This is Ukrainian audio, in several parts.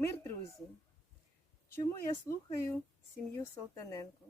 Мир, друзі! Чому я слухаю сім'ю Салтаненко?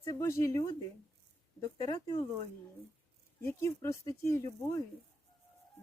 Це Божі люди, доктора теології, які в простоті і любові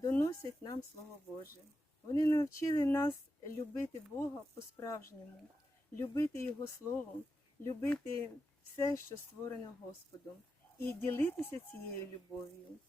доносять нам Слово Боже. Вони навчили нас любити Бога по-справжньому, любити Його Словом, любити все, що створено Господом, і ділитися цією любов'ю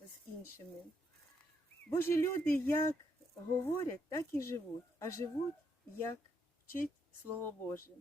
з іншими. Божі люди як говорять, так і живуть, а живуть, як вчить Слово Боже.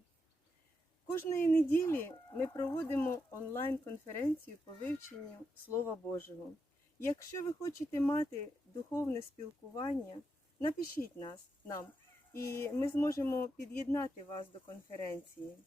Кожної неділі ми проводимо онлайн-конференцію по вивченню Слова Божого. Якщо ви хочете мати духовне спілкування, напишіть нас нам, і ми зможемо під'єднати вас до конференції.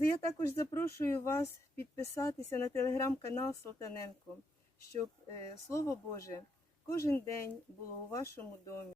Я також запрошую вас підписатися на телеграм-канал Салтаненко, щоб е, Слово Боже кожен день було у вашому домі.